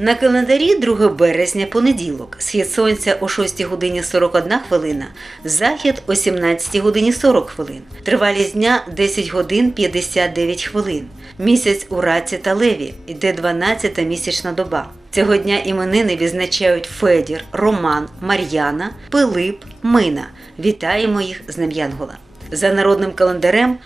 На календарі 2 березня понеділок. Схід сонця о 6 годині 41 хвилина, захід о 17 годині 40 хвилин. Тривалість дня 10 годин 59 хвилин. Місяць у раці та леві йде 12 місячна доба. Цього дня іменини відзначають Федір, Роман, Мар'яна, Пилип, Мина. Вітаємо їх з Днем Янгола. За народним календарем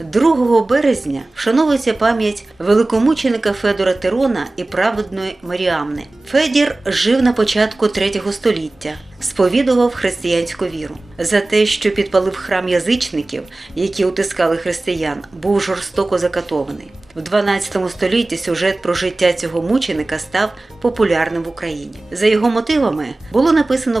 2 березня вшановується пам'ять великомученика Федора Тирона і праведної Маріамни. Федір жив на початку 3 століття, сповідував християнську віру. За те, що підпалив храм язичників, які утискали християн, був жорстоко закатований. В 12 столітті сюжет про життя цього мученика став популярним в Україні. За його мотивами було написано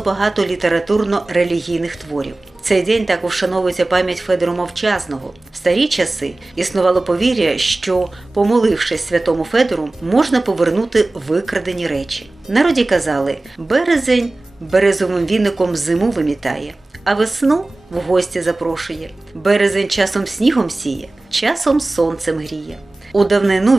багато літературно-релігійних творів. Цей день також вшановується пам'ять Федору Мовчазного. В старі часи існувало повір'я, що, помолившись святому Федору, можна повернути викрадені речі. Народі казали, березень березовим віником зиму вимітає, а весну в гості запрошує. Березень часом снігом сіє, часом сонцем гріє. У давнину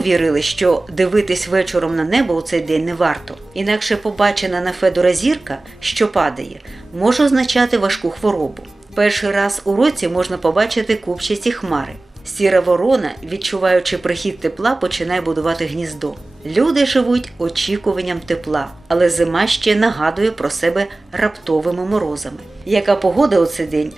вірили, що дивитись вечором на небо у цей день не варто. Інакше побачена на Федора зірка, що падає, може означати важку хворобу. Перший раз у році можна побачити купчасті хмари. Сіра ворона, відчуваючи прихід тепла, починає будувати гніздо. Люди живуть очікуванням тепла, але зима ще нагадує про себе раптовими морозами. Яка погода у цей день,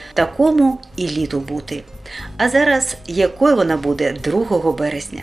такому і літо бути. А зараз якою вона буде 2 березня?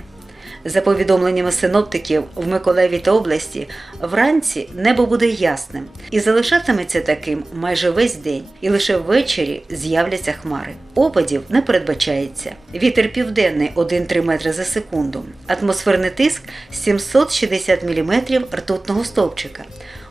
За повідомленнями синоптиків в Миколаєві та області, вранці небо буде ясним і залишатиметься таким майже весь день, і лише ввечері з'являться хмари. Опадів не передбачається. Вітер південний 1-3 метри за секунду, атмосферний тиск 760 мм ртутного стовпчика,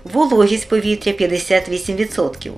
вологість повітря 58%.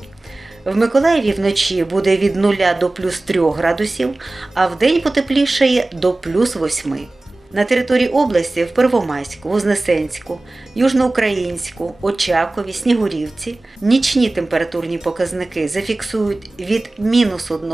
В Миколаєві вночі буде від 0 до плюс 3 градусів, а вдень потеплішає до плюс 8. На території області в Первомайську, Вознесенську, Южноукраїнську, Очакові, Снігурівці нічні температурні показники зафіксують від мінус 1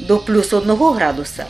до плюс 1 градуса,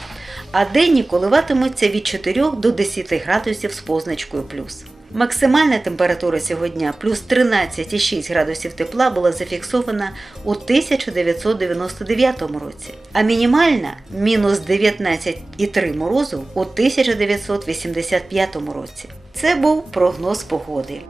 а денні коливатимуться від 4 до 10 градусів з позначкою плюс. Максимальна температура сьогодні плюс 13,6 градусів тепла була зафіксована у 1999 році, а мінімальна мінус 19,3 морозу у 1985 році. Це був прогноз погоди.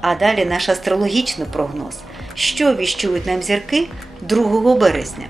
А далі наш астрологічний прогноз. Що віщують нам зірки 2 березня?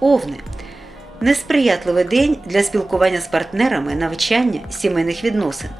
Овни. Несприятливий день для спілкування з партнерами, навчання, сімейних відносин,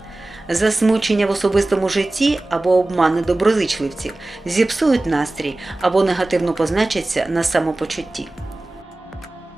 засмучення в особистому житті або обмани доброзичливців зіпсують настрій або негативно позначаться на самопочутті.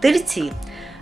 Тельці.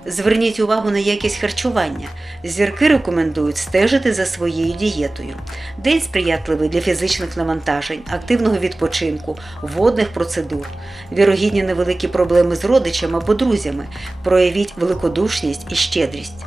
Зверніть увагу на якість харчування. Зірки рекомендують стежити за своєю дієтою. День сприятливий для фізичних навантажень, активного відпочинку, водних процедур. Вірогідні невеликі проблеми з родичами або друзями. Проявіть великодушність і щедрість.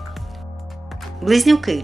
Близнюки.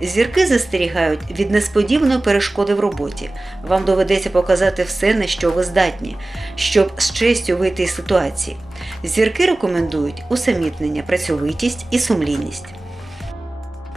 Зірки застерігають від несподіваної перешкоди в роботі. Вам доведеться показати все, на що ви здатні, щоб з честю вийти із ситуації. Зірки рекомендують усамітнення, працьовитість і сумлінність.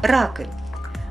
Раки.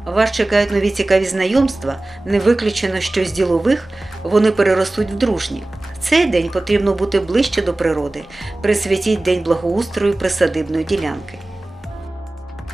Вас чекають нові цікаві знайомства, не виключено, що з ділових вони переростуть в дружні. Цей день потрібно бути ближче до природи, присвятіть день благоустрою присадибної ділянки.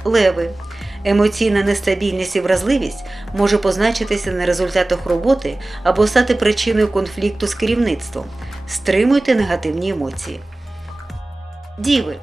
Леви. Емоційна нестабільність і вразливість може позначитися на результатах роботи або стати причиною конфлікту з керівництвом. Стримуйте негативні емоції. Діви.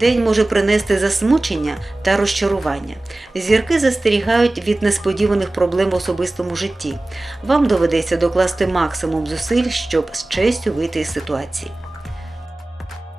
День може принести засмучення та розчарування. Зірки застерігають від несподіваних проблем в особистому житті. Вам доведеться докласти максимум зусиль, щоб з честю вийти із ситуації.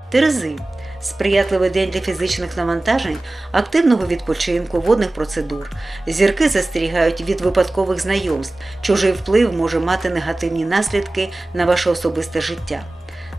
Терези. Сприятливий день для фізичних навантажень, активного відпочинку, водних процедур. Зірки застерігають від випадкових знайомств. Чужий вплив може мати негативні наслідки на ваше особисте життя.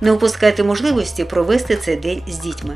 Не упускайте можливості провести цей день з дітьми.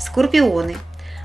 Скорпіони.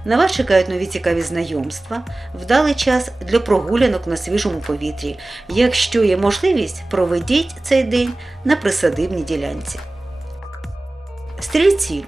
На вас чекають нові цікаві знайомства, вдалий час для прогулянок на свіжому повітрі. Якщо є можливість, проведіть цей день на присадибній ділянці. Стрільці.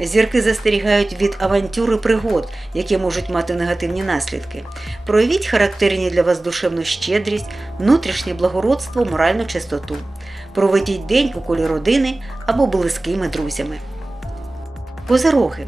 Зірки застерігають від авантюри пригод, які можуть мати негативні наслідки. Проявіть характерні для вас душевну щедрість, внутрішнє благородство, моральну чистоту. Проведіть день у колі родини або близькими друзями. Козироги.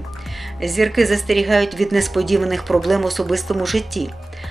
Зірки застерігають від несподіваних проблем в особистому житті.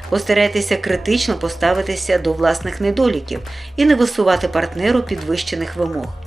Постарайтеся критично поставитися до власних недоліків і не висувати партнеру підвищених вимог.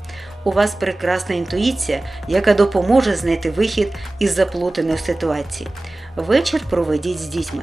У вас прекрасна інтуїція, яка допоможе знайти вихід із заплутаної ситуації. Вечір проведіть з дітьми.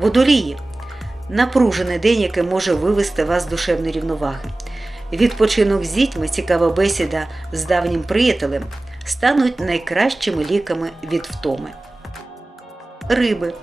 Водолії. Напружений день, який може вивести вас з душевної рівноваги. Відпочинок з дітьми, цікава бесіда з давнім приятелем стануть найкращими ліками від втоми. Риби.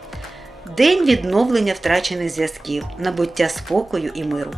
День відновлення втрачених зв'язків, набуття спокою і миру.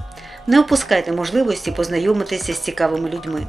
Не опускайте можливості познайомитися з цікавими людьми.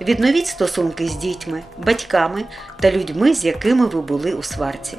Відновіть стосунки з дітьми, батьками та людьми, з якими ви були у сварці.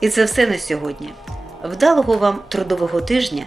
І це все на сьогодні. Вдалого вам трудового тижня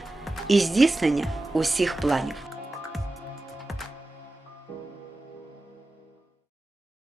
і здійснення усіх планів.